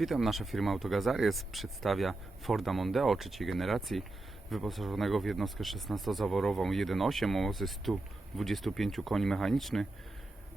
Witam, nasza firma Autogazaries przedstawia Forda Mondeo trzeciej generacji wyposażonego w jednostkę 16-zaworową 1.8 o mocy 125 koni mechanicznych,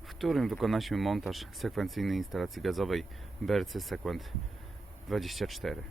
w którym wykonaliśmy montaż sekwencyjnej instalacji gazowej BRC Sequent 24.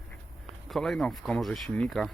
Kolejną w komorze silnika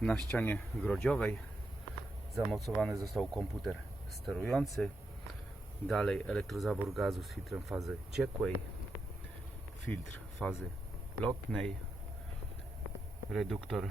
na ścianie grodziowej zamocowany został komputer sterujący, dalej elektrozawór gazu z filtrem fazy ciekłej, filtr fazy lotnej, reduktor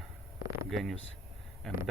Genius MB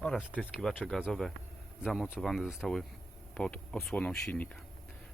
oraz wtryskiwacze gazowe zamocowane zostały pod osłoną silnika.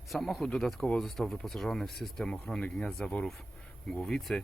Samochód dodatkowo został wyposażony w system ochrony gniazd zaworów głowicy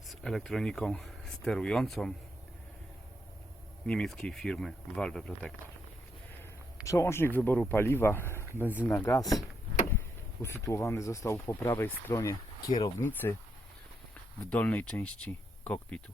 z elektroniką sterującą niemieckiej firmy Valve Protector. Przełącznik wyboru paliwa, benzyna gaz usytuowany został po prawej stronie kierownicy w dolnej części kokpitu.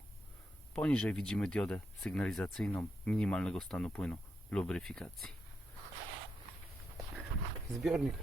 Poniżej widzimy diodę sygnalizacyjną minimalnego stanu płynu lubryfikacji. Zbiornik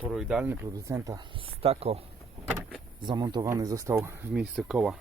toroidalny producenta Stako zamontowany został w miejsce koła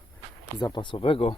zapasowego.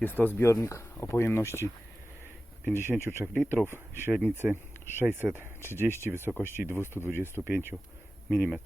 Jest to zbiornik o pojemności 53 litrów, średnicy 630, wysokości 225 mm.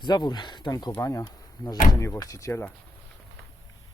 Zawór tankowania na życzenie właściciela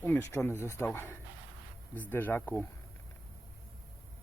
umieszczony został w zderzaku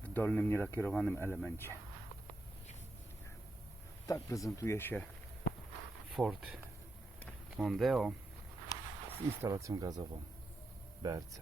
w dolnym nielakierowanym elemencie. Tak prezentuje się Ford Mondeo z instalacją gazową BRC.